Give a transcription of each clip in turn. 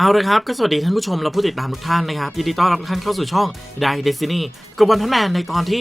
เอาลยครับ ก็สวัสดีท่านผู้ชมและผู้ติดตามทุกท่านนะครับยินดีต้อนรับทุกท่านเข้าสู่ช่อง d i Destiny กับวันพันแมนในตอนที่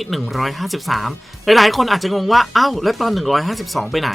153 หลายๆ คนอาจจะงงว่าเอ้า แล้วตอน 152 ไปไหน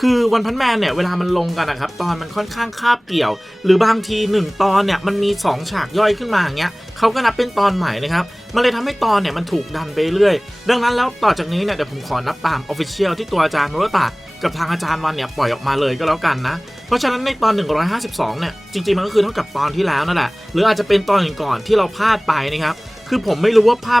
คือวันพันแมนเนี่ย เวลามันลงกันนะครับ ตอนมันค่อนข้างคาบเกี่ยว หรือบางที 1 ตอนเนี่ย มันมี 2 ฉากย่อยขึ้นมาอย่างเงี้ยเขาก็นับเป็นตอนใหม่นะครับ มันเลยทำให้ตอนเนี่ยมันถูกดันไปเรื่อยดังนั้นแล้วต่อจากนี้เนี่ยเดี๋ยวผมขอนับตาม Official ที่ตัวอาจารย์โนรตะกับทางอาจารย์วันเนี่ยปล่อยออกมาเลยก็แล้วกันนะ ราะฉะนั้นในตอน 152 เนี่ย จริง ๆ มันก็คือเท่ากับตอนที่แล้วนั่นแหละ หรืออาจจะเป็นตอนก่อนที่เราพลาดไปนะครับ คือผมไม่รู้ว่าพลาด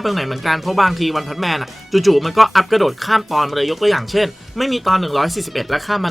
ไปตรงไหนเหมือนกัน เพราะบางทีวันพัทแมนอะจู่ๆมันก็อัพกระโดดข้ามตอนมาเลยยกตัวอย่างเช่น ไม่มีตอน 141 และข้ามมา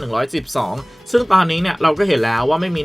112 ซึ่งตอนนี้เนี่ยเราก็เห็นแล้วว่าไม่มี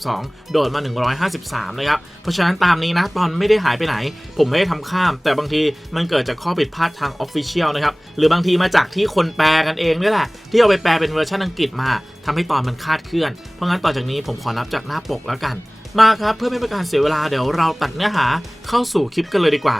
152 โดดมา 153 นะครับ เพราะฉะนั้นตามนี้นะตอนไม่ได้หายไปไหน ผมไม่ได้ทำข้าม แต่บางทีมันเกิดจากข้อผิดพลาดทาง Official นะครับ หรือบางทีมาจากที่คนแปลกันเองนี่แหละ ที่เอาไปแปลเป็นเวอร์ชันอังกฤษมาทำให้ตอนมันคลาดเคลื่อน เพราะงั้นต่อจากนี้ผมขอนับจากหน้าปกแล้วกัน มาครับเพื่อไม่เป็นการเสียเวลาเดี๋ยวเราตัดเนื้อหาเข้าสู่คลิปกันเลยดีกว่า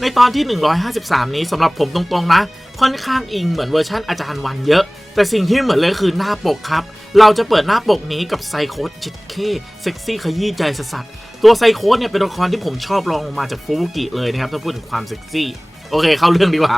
ในตอนที่ 153 นี้สำหรับผมตรงๆนะ ค่อนข้างอิงเหมือนเวอร์ชั่นอาจารย์วันเยอะ แต่สิ่งที่ไม่เหมือนเลยคือหน้าปกครับ เราจะเปิดหน้าปกนี้กับไซโคสจิตเคเซ็กซี่ขยี้ใจสัสตัวไซโคสเนี่ยเป็นตัวละครที่ผมชอบรองลงมาจากฟูบุกิเลยนะครับถ้าพูดถึงความเซ็กซี่ โอเคเข้าเรื่องดีกว่า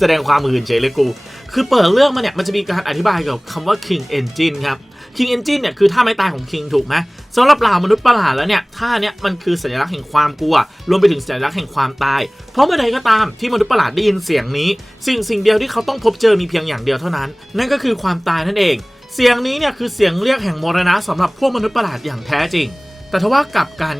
แสดงความมือเฉยเลยกู คือเปิดเรื่องมาเนี่ยมันจะมีการอธิบายเกี่ยวกับคำว่า King Engine ครับ King Engine เนี่ยคือท่าไม้ตายของ King ถูกไหมสำหรับเหล่ามนุษย์ประหลาดแล้วเนี่ยท่าเนี้ยมันคือสัญลักษณ์แห่งความกลัว รวมไปถึงสัญลักษณ์แห่งความตาย เพราะเมื่อใดก็ตามที่มนุษย์ประหลาดได้ยินเสียงนี้ สิ่งสิ่งเดียวที่เขาต้องพบเจอมีเพียงอย่างเดียวเท่านั้น นั่นก็คือความตายนั่นเอง เสียงนี้เนี่ยคือเสียงเรียกแห่งมรณะสำหรับพวกมนุษย์ประหลาดอย่างแท้จริงแต่ทว่ากลับกัน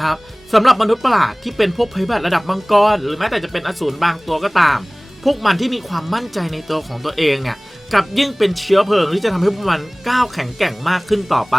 ครับ สำหรับมนุษย์ประหลาดที่เป็นพวกภัยพิบัติระดับมังกร หรือแม้แต่จะเป็นอสูรบางตัวก็ตาม พวกมันที่มีความมั่นใจในตัวของตัวเองเนี่ยกับยิ่งเป็นเชื้อเพลิงที่จะทำให้พวกมันก้าวแข็งแกร่งมากขึ้นต่อไป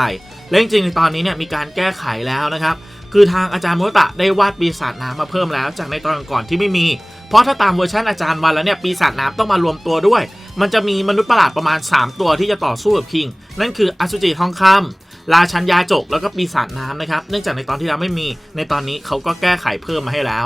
และจริงๆในตอนนี้เนี่ยมีการแก้ไขแล้วนะครับคือทางอาจารย์โมตะได้วาดปีศาจน้ำมาเพิ่มแล้ว จากในตอนก่อนที่ไม่มี เพราะถ้าตามเวอร์ชันอาจารย์วันแล้วเนี่ยปีศาจน้ำต้องมารวมตัวด้วย มันจะมีมนุษย์ประหลาดประมาณ 3 ตัวที่จะต่อสู้กับคิง นั่นคืออสุจิทองคำ ราชันยาจกแล้วก็ปีศาจน้ำนะครับ เนื่องจากในตอนที่แล้วไม่มี ในตอนนี้เขาก็แก้ไขเพิ่มมาให้แล้ว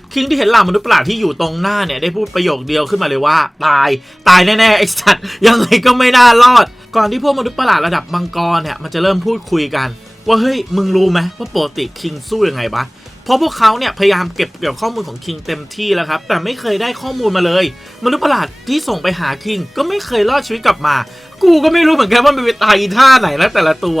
คิงที่เห็นเหล่ามนุษย์ประหลาดที่อยู่ตรงหน้าเนี่ยได้พูดประโยคเดียวขึ้นมาเลยว่า ตายตายแน่ๆไอ้สัตว์ยังไงก็ไม่น่ารอด ก่อนที่พวกมนุษย์ประหลาดระดับมังกรเนี่ยมันจะเริ่มพูดคุยกัน ว่าเฮ้ยมึงรู้ไหมว่าปกติคิงสู้ยังไงปะเพราะพวกเขาเนี่ยพยายามเก็บเกี่ยวข้อมูลของคิงเต็มที่แล้วครับ แต่ไม่เคยได้ข้อมูลมาเลย มนุษย์ประหลาดที่ส่งไปหาคิงก็ไม่เคยรอดชีวิตกลับมา กูก็ไม่รู้เหมือนกันว่ามันไปตายท่าไหนแล้วแต่ละตัว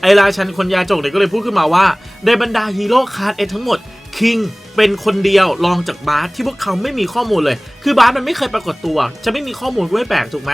ไอราชันคนยาจกเนี่ยก็เลยพูดขึ้นมาว่า ในบรรดาฮีโร่คาร์ดเอทั้งหมดคิงเป็นคนเดียวรองจากบาสที่พวกเขาไม่มีข้อมูลเลย คือบาสมันไม่เคยปรากฏตัว จะไม่มีข้อมูลก็ไม่แปลกถูกไหม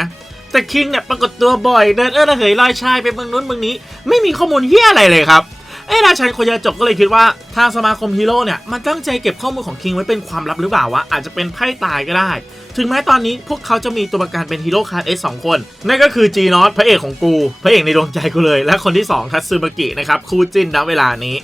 แต่คิงเนี่ยปรากฏตัวบ่อยเดินเออระเหยลอยชายไปเมืองนู้นเมืองนี้ ไม่มีข้อมูลเฮี้ยอะไรเลยครับไอ้ราชันโคยาจกก็เลยคิดว่าทางสมาคมฮีโร่เนี่ยมันตั้งใจเก็บข้อมูลของคิงไว้เป็นความลับหรือเปล่าวะอาจจะเป็นไพ่ตายก็ได้ ถึงแม้ตอนนี้พวกเขาจะมีตัวประกันเป็นฮีโร่คาร์ดเอสสองคน นั่นก็คือจีนอสพระเอกของกู พระเอกในดวงใจกูเลย และคนที่ 2 ทัตซึมากินะครับคู่จิ้นณเวลานี้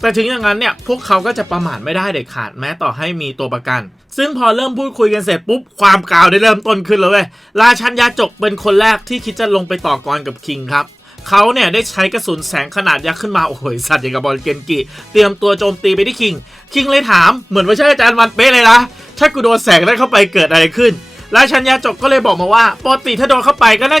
แต่ถึงอย่างนั้นเนี่ยพวกเขาก็จะประมาทไม่ได้เด็ดขาดแม้ต่อให้มีตัวประกัน ซึ่งพอเริ่มพูดคุยกันเสร็จปุ๊บความกล่าวได้เริ่มต้นขึ้นแล้วเว้ยราชันยาจกเป็นคนแรกที่คิดจะลงไปต่อกรกับคิงครับ เขาเนี่ยได้ใช้กระสุนแสงขนาดยักษ์ขึ้นมา โอ้โหสัตว์อย่างกับบอลเกนกิเตรียมตัวโจมตีไปที่คิง คิงเลยถามเหมือนว่าใช่อาจารย์วันเป๊ะเลยนะถ้ากูโดนแสงนั้นเข้าไปเกิดอะไรขึ้นราชันยาจกก็เลยบอกมาว่าปกติถ้าโดนเข้าไปก็น่า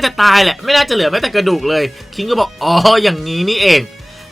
จะตายแหละ ไม่น่าจะเหลือแม้แต่กระดูกเลย คิงก็บอกอ๋ออย่างนี้นี่เอง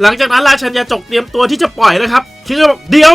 หลังจากนั้นราชันยาจกเตรียมตัวที่จะปล่อยแล้วครับ คิงก็บอกเดี๋ยว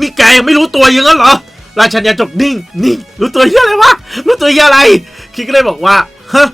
นี่แกยังไม่รู้ตัวยังงั้นเหรอ ราชันยาจกนิ่งนิ่งรู้ตัวเฮียอะไรวะรู้ตัวเฮียอะไร คิงก็เลยบอกว่าฮะ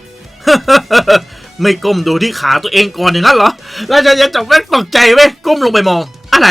ไม่ก้มดูที่ขาตัวเองก่อนอย่างนั้นเหรอราชันยาจกแม่งตกใจเว้ยก้มลงไปมอง อะไร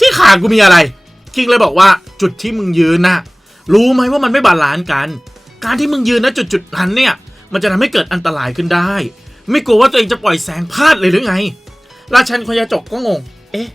ที่ขากูมีอะไร คิงเลยบอกว่าจุดที่มึงยืนน่ะ รู้ไหมว่ามันไม่บาลานซ์กัน การที่มึงยืนณจุดจุดนั้นเนี่ย มันจะทำให้เกิดอันตรายขึ้นได้ ไม่กลัวว่าตัวเองจะปล่อยแสงพลาดเลยหรือไง ราชันคอยาจกก็งง เอ๊ะ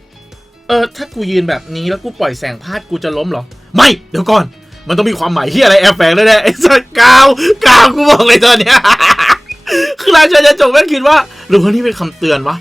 เออ ถ้ากูยืนแบบนี้แล้วกูปล่อยแสงพลาดกูจะล้มเหรอ ไม่ เดี๋ยวก่อน มันต้องมีความหมายที่อะไรแอบแฝงแน่ๆไอ้สัสกาว กาวกูบอกเลยตอนเนี้ย คือราชันยาจกแม่งคิดว่า หรือว่านี่เป็นคำเตือนวะ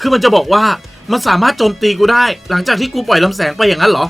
คือมันจะบอกว่ามันสามารถโจมตีกูได้ หลังจากที่กูปล่อยลำแสงไปอย่างนั้นเหรอ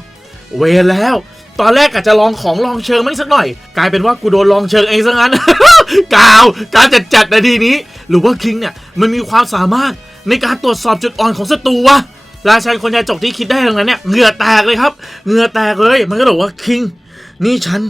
เวรแล้ว ตอนแรกอาจจะลองของลองเชิงไม่สักหน่อย กลายเป็นว่ากูโดนลองเชิงเองซะงั้น กาวการจัดจัดนาทีนี้ หรือว่าคิงเนี่ยมันมีความสามารถในการตรวจสอบจุดอ่อนของศัตรูวะราชันคนยาจกที่คิดได้ตรงนั้นเนี่ยเหงื่อแตกเลยครับเหงื่อแตกเลย มันก็บอกว่าคิงนี่ฉัน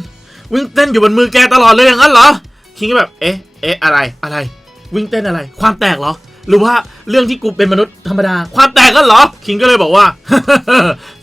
วิ่งเต้นอยู่บนมือแกตลอดเลยอย่างนั้นเหรอคิงก็แบบเอ๊ะ เอ๊ะอะไรอะไร วิ่งเต้นอะไร ความแตกเหรอ หรือว่าเรื่องที่กูเป็นมนุษย์ธรรมดา ความแตกกันเหรอ คิงก็เลยบอกว่า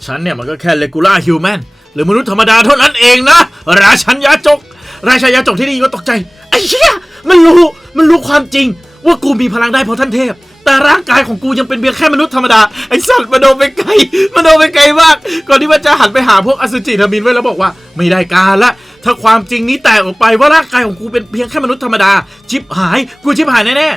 ฉันเนี่ยมันก็แค่เลกูล่าฮิวแมนหรือมนุษย์ธรรมดาเท่านั้นเองนะราชันยาจก ราชายาจกที่นี่ก็ตกใจไอ้เชี่ยมันรู้มันรู้ความจริง ว่ากูมีพลังได้เพราะท่านเทพแต่ร่างกายของกูยังเป็นเพียงแค่มนุษย์ธรรมดา ไอสัตว์มาโดนไปไกลมาโดนไปไกลมาก ก่อนที่มันจะหันไปหาพวกอสุจิทามินไว้แล้วบอกว่า ไม่ได้การละ ถ้าความจริงนี้แตกออกไปว่าร่างกายของกูเป็นเพียงแค่มนุษย์ธรรมดา ชิบหาย กูชิบหายแน่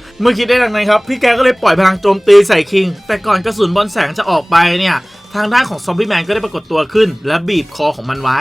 ๆเมื่อคิดได้ดังนั้นครับ พี่แกก็เลยปล่อยพลังโจมตีใส่คิง แต่ก่อนกระสุนบอลแสงจะออกไปเนี่ย ทางด้านของซอมบี้แมนก็ได้ปรากฏตัวขึ้น และบีบคอของมันไว้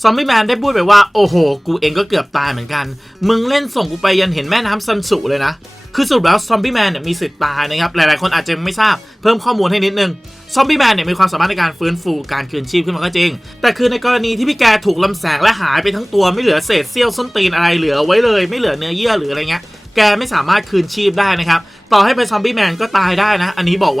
ซอมบี้แมนได้พูดไปว่า โอ้โห กูเองก็เกือบตายเหมือนกัน มึงเล่นส่งกูไปยันเห็นแม่น้ำซันสุเลยนะ คือสรุปแล้วซอมบี้แมนเนี่ยมีสิทธิ์ตายนะครับ หลายๆ คนอาจจะไม่ทราบ เพิ่มข้อมูลให้นิดนึง ซอมบี้แมนเนี่ยมีความสามารถในการฟื้นฟูการคืนชีพขึ้นมาก็จริง แต่คือในกรณีที่พี่แกถูกลำแสงและหายไปทั้งตัวไม่เหลือเศษเสี้ยวส้นตีนอะไรเหลือไว้เลย ไม่เหลือเนื้อเยื่อหรืออะไรเงี้ยแกไม่สามารถคืนชีพได้นะครับ ต่อให้เป็นซอมบี้แมนก็ตายได้นะ อันนี้บอกไ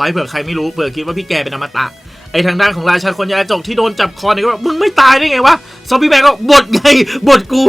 ว้เผื่อใครไม่รู้ เผื่อคิดว่าพี่แกเป็นอมตะ ไอ้ทางด้านของราชาคนยาจกที่โดนจับคอเนี่ยก็บอกมึงไม่ตายได้ไงวะซอมบี้แมนก็บทไงบทกู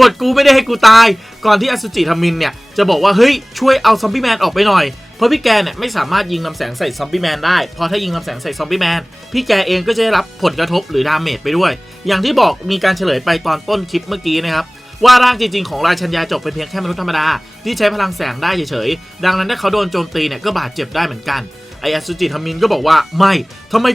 บทกูไม่ได้ให้กูตาย ก่อนที่อสุจิทามินเนี่ยจะบอกว่าเฮ้ยช่วยเอาซอมบี้แมนออกไปหน่อยเพราะพี่แกเนี่ยไม่สามารถยิงลำแสงใส่ซอมบี้แมนได้ เพราะถ้ายิงลำแสงใส่ซอมบี้แมน พี่แกเองก็จะได้รับผลกระทบหรือดาเมจไปด้วย อย่างที่บอกมีการเฉลยไปตอนต้นคลิปเมื่อกี้นะครับ ว่าร่างจริงๆของราชัญญาจกเป็นเพียงแค่มนุษย์ธรรมดา ที่ใช้พลังแสงได้เฉยๆ ดังนั้นถ้าเขาโดนโจมตีเนี่ยก็บาดเจ็บได้เหมือนกัน ไออสุจิทามินก็บอกว่าไม่ทำไม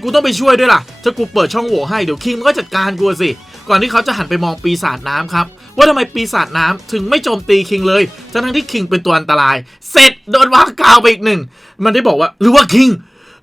กูต้องไปช่วยด้วยล่ะ ถ้ากูเปิดช่องโหว่ให้เดี๋ยวคิงมันก็จัดการกูสิ ก่อนที่เขาจะหันไปมองปีศาจน้ำครับ ว่าทำไมปีศาจน้ำถึงไม่โจมตีคิงเลยทั้งที่คิงเป็นตัวอันตราย เสร็จโดนว่ากาวไปอีกหนึ่ง มันได้บอกว่าหรือว่าคิง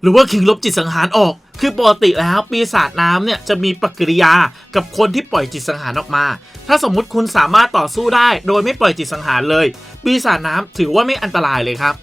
หรือว่าคิงลบจิตสังหารออกคือปกติแล้วปีศาจน้ำเนี่ยจะมีปฏิกิริยากับคนที่ปล่อยจิตสังหารออกมา ถ้าสมมุติคุณสามารถต่อสู้ได้ โดยไม่ปล่อยจิตสังหารเลย ปีศาจน้ำถือว่าไม่อันตรายเลยครับ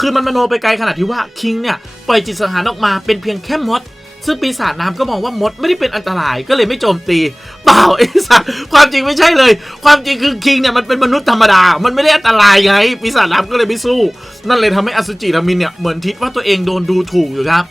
คือมันมโนไปไกลขนาดที่ว่าคิงเนี่ยปล่อยจิตสังหารออกมาเป็นเพียงแค่มด ซึ่งปีศาจน้ำก็มองว่ามดไม่ได้เป็นอันตรายก็เลยไม่โจมตี เปล่าไอ้สัตว์ความจริงไม่ใช่เลย ความจริงคือคิงเนี่ยมันเป็นมนุษย์ธรรมดา มันไม่ได้อันตรายไงปีศาจน้ำก็เลยไม่สู้ นั่นเลยทำให้อสุจิรามินเนี่ยเหมือนทิดว่าตัวเองโดนดูถูกอยู่ครับ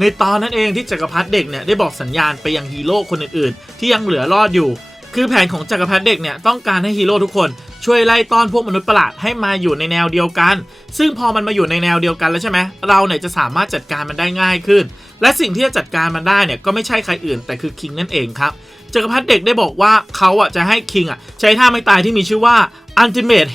ในตอนนั้นเองที่จักรพรรดิเด็กเนี่ยได้บอกสัญญาณไปยังฮีโร่คนอื่นๆ ที่ยังเหลือรอดอยู่ คือแผนของจักรพรรดิเด็กเนี่ยต้องการให้ฮีโร่ทุกคน ช่วยไล่ต้อนพวกมนุษย์ประหลาดให้มาอยู่ในแนวเดียวกัน ซึ่งพอมันมาอยู่ในแนวเดียวกันแล้วใช่ไหมเราเนี่ยจะสามารถจัดการมันได้ง่ายขึ้น และสิ่งที่จะจัดการมันได้เนี่ยก็ไม่ใช่ใครอื่นแต่คือคิงนั่นเองครับจักรพรรดิเด็กได้บอกว่าเขาอะจะให้คิงอะใช้ท่าไม่ตายที่มีชื่อว่า Ultimate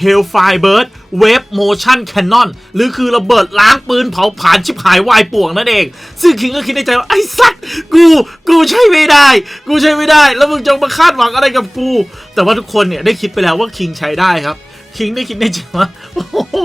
Hellfire Burst Wave Motion Cannon หรือคือระเบิดล้างปืนเผาผลาญชิบหายวายป่วงนั่นเอง ซึ่งคิงก็คิดในใจว่า ไอ้สัตว์กูกูใช่ไม่ได้ กูใช่ไม่ได้ แล้วมึงจงมาคาดหวังอะไรกับกู แต่ว่าทุกคนเนี่ยได้คิดไปแล้วว่าคิงใช้ได้ครับคิงได้คิดในใจว่าโอ้โห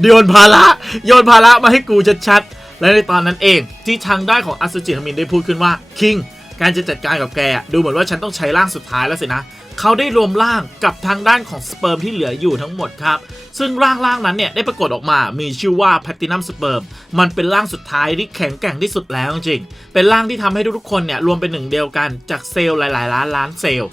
โยนภาระโยนภาระมาให้กูชัดๆและในตอนนั้นเอง ที่ทางด้านของอสุจิทมินได้พูดขึ้นว่าคิงการจะจัดการกับแกดูเหมือนว่าฉันต้องใช้ร่างสุดท้ายแล้วสินะ เขาได้รวมร่างกับทางด้านของสเปิร์มที่เหลืออยู่ทั้งหมดครับ ซึ่งร่างร่างนั้นเนี่ยได้ปรากฏออกมา มีชื่อว่าแพตตินัมสเปิร์ม มันเป็นร่างสุดท้ายที่แข็งแกร่งที่สุดแล้วจริง เป็นร่างที่ทำให้ทุกๆคนเนี่ยรวมเป็นหนึ่งเดียวกันจากเซลล์หลายๆล้านล้านเซลล์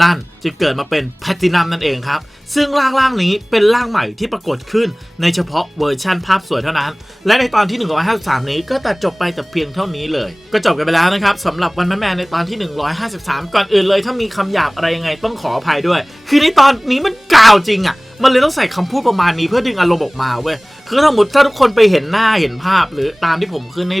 นั่นจึงเกิดมาเป็นแพตตินัมนั่นเองครับ ซึ่งร่างร่างนี้เป็นร่างใหม่ที่ปรากฏขึ้นในเฉพาะเวอร์ชั่นภาพสวยเท่านั้น และในตอนที่ 153 นี้ก็ตัดจบไปแต่เพียงเท่านี้เลย ก็จบกันไปแล้วนะครับสำหรับวันแมนแมนในตอนที่ 153 ก่อนอื่นเลย ถ้ามีคำหยาบอะไรยังไงต้องขออภัยด้วย คือในตอนนี้มันกาวจริงอะ่ะมันเลยต้องใส่คำพูดประมาณนี้เพื่อดึงอารมณ์ออกมาเว้ย คือถ้าสมมติถ้าทุกคนไปเห็นหน้าเห็นภาพหรือตามที่ผมขึ้นให้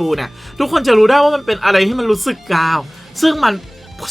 ดูเนี่ย ทุกคนจะรู้ได้ว่ามันเป็นอะไรที่มันรู้สึกกาว ซึ่งมัน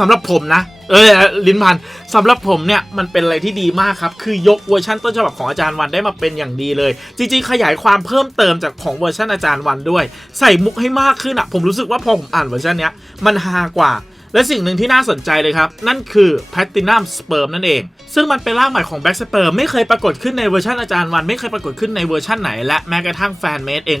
สำหรับผมนะ เออลิ้นพันสำหรับผมเนี่ยมันเป็นอะไรที่ดีมากครับ คือยกเวอร์ชันต้นฉบับของอาจารย์วันได้มาเป็นอย่างดีเลย จริงๆ ขยายความเพิ่มเติมจากของเวอร์ชันอาจารย์วันด้วย ใส่มุกให้มากขึ้นอะผมรู้สึกว่าพอผมอ่านเวอร์ชันเนี้ยมันฮากว่า และสิ่งหนึ่งที่น่าสนใจเลยครับ นั่นคือ Platinum Sperm นั่นเอง ซึ่งมันเป็นร่างใหม่ของ Black Sperm ไม่เคยปรากฏขึ้นในเวอร์ชันอาจารย์วัน ไม่เคยปรากฏขึ้นในเวอร์ชันไหน และแม้กระทั่งแฟนเมดเอง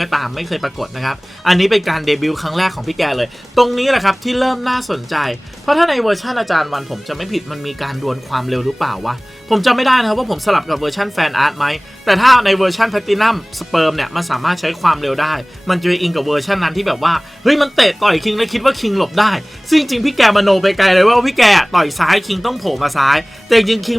ก็ตามไม่เคยปรากฏนะครับ อันนี้เป็นการเดบิวต์ครั้งแรกของพี่แกเลย ตรงนี้แหละครับที่เริ่มน่าสนใจ เพราะถ้าในเวอร์ชันอาจารย์วันผมจะไม่ผิดมันมีการดวลความเร็วหรือเปล่าวะ ผมจำไม่ได้นะครับว่าผมสลับกับเวอร์ชันแฟนอาร์ตไหม แต่ถ้าในเวอร์ชันแพตตินัมสเปิร์มเนี่ยมันสามารถใช้ความเร็วได้ มันจะอิงกับเวอร์ชันนั้นที่แบบว่า เฮ้ยมันเตะต่อยคิงแล้วคิดว่าคิงหลบได้ซึ่งจริงพี่แกแกมโนไปไกลเลยว่าพี่แกต่อยซ้ายคิงต้องโผล่มาซ้าย แต่จริงคิง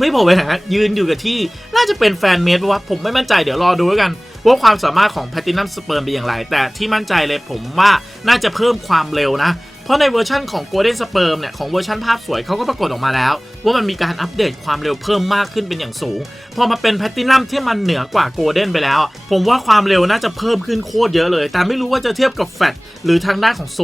ไม่โผล่ไปไหนนะยืนอยู่กับที่ น่าจะเป็นแฟนเมดเพราะว่าผมไม่มั่นใจเดี๋ยวรอดูแล้วกันว่าความสามารถของแพตตินัมสเปิร์มเป็นอย่างไร แต่ที่มั่นใจเลยผมว่าน่าจะเพิ่มความเร็วนะ เพราะในเวอร์ชันของโกลเด้นสเปิร์มเนี่ย ของเวอร์ชันภาพสวยเขาก็ปรากฏออกมาแล้ว ว่ามันมีการอัปเดตความเร็วเพิ่มมากขึ้นเป็นอย่างสูง พอมาเป็นแพ t ตินัมที่มันเหนือกว่า Golden ไปแล้ว ผมว่าความเร็วน่าจะเพิ่มขึ้นโคตรเยอะเลย แต่ไม่รู้ว่าจะเทียบกับแฟตหรือทางด้านของโซ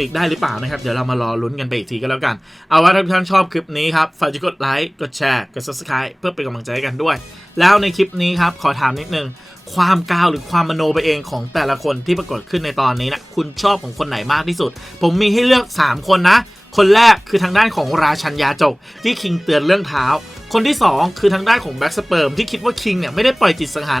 นิกได้หรือเปล่านะครับ เดี๋ยวเรามารอลุ้นกันไปอีกทีก็แล้วกัน เอาว่าถ้าท่านชอบคลิปนี้ครับ ฝากกดไลค์ กดแชร์ กด subscribe เพื่อเป็นกำลังใจกันด้วย แล้วในคลิปนี้ครับ ขอถามนิดนึง ความกาวหรือความมโนไปเองของแต่ละคนที่ปรากฏขึ้นในตอนนี้นะ คุณชอบของคนไหนมากที่สุด ผมมีให้เลือก 3 คนนะ คนแรกคือทางด้านของราชันยาจกที่คิงเตือนเรื่องเท้า คนที่ 2 คือทางด้านของแบ็กสเปิร์มที่คิดว่าคิงเนี่ยไม่ได้ปล่อยจิตสังหาร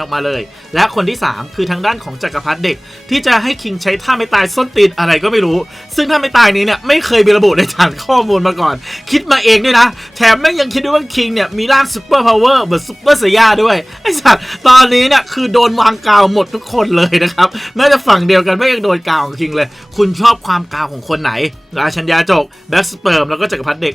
ออกมาเลย และคนที่ 3 คือทางด้านของจักรพรรดิเด็ก ที่จะให้คิงใช้ท่าไม่ตายส้นตีนอะไรก็ไม่รู้ ซึ่งท่าไม่ตายนี้เนี่ยไม่เคยมีระบุในฐานข้อมูลมาก่อน คิดมาเองด้วยนะ แถมแม่งยังคิดด้วยว่าคิงเนี่ยมีร่างซูเปอร์พาวเวอร์เหมือนซูเปอร์เซียด้วยไอสัตว์ตอนนี้เนี่ยคือโดนวางกาวหมดทุกคนเลยนะครับน่าจะฝั่งเดียวกันไม่ยังโดนกาวของคิงเลย คุณชอบความกาวของคนไหนราชัญญาจกแบ็กสเปิร์มแล้วก็จักรพรรดิเด็ก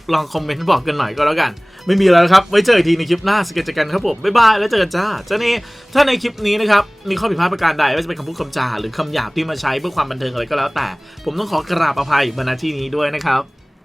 ลองคอมเมนต์บอกกันหน่อยก็แล้วกัน ไม่มีแล้วครับไว้เจออีกทีในคลิปหน้าสเก็ตจอกันครับผม บ๊ายบาย แล้วเจอกันจ้าเจ้านี่ถ้าในคลิปนี้นะครับ มีข้อผิดพลาดประการใดไม่ว่าจะเป็นคำพูดคำจาหรือคำหยาบที่มาใช้เพื่อความบันเทิงอะไรก็แล้วแต่ ผมต้องขอกราบอภัยบรรณาที่นี้ด้วยนะครับ